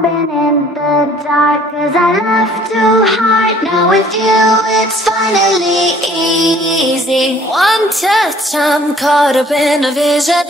Been in the dark cause I left too hard. Now with you it's finally easy. One touch, I'm caught up in a vision.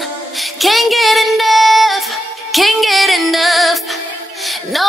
Can't get enough, can't get enough. No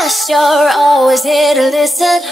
rest, you're always here to listen.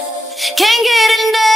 Can't get enough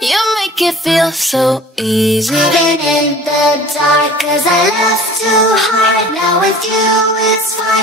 you make it feel so easy. I've been in the dark cause I left too hard. Now with you it's finally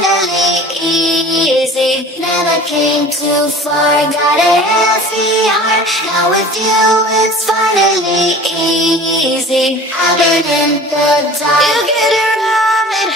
Never came too far, got a heart Now with you it's finally easy. I've been in the dark. You get it right.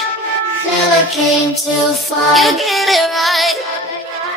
Never came too far. You get it right.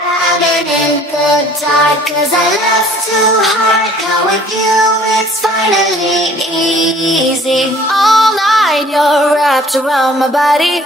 I've been in the dark cause I left too hard. Now with you it's finally easy. All night you're wrapped around my body.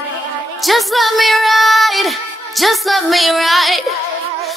Just let me ride, just let me ride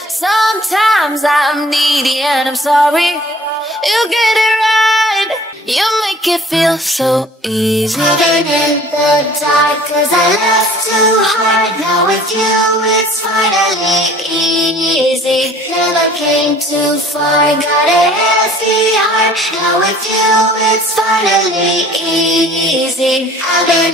Sometimes I'm needy and I'm sorry. You get it right, you make it feel so easy. I've been in the dark cause I left too hard. Now with you it's finally easy. Never came too far, got a healthy heart. Now with you it's finally easy. I've been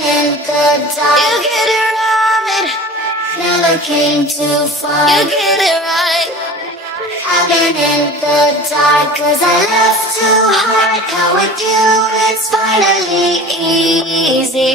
in the dark. You get it right, Never came too far. You get it right. I've been in the dark cause I left too hard Now with you it's finally easy.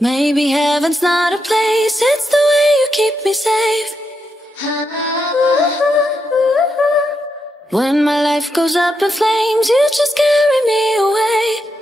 Maybe heaven's not a place, it's the way you keep me safe. When my life goes up in flames, you just carry me away.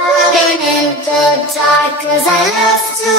I've been in the dark cause I left too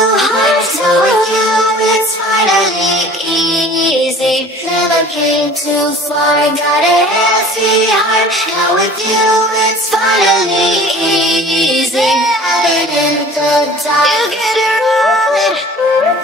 came too far, got a healthy heart. Now with you it's finally easy. I've been in the dark. You get it right,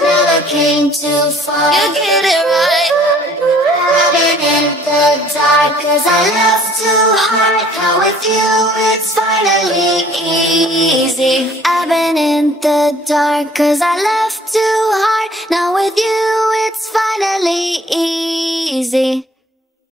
Never came too far. You get it right. Been in the dark. Cause I left too hard Now with you it's finally easy. I've been in the dark cause I left too hard Now with you it's finally easy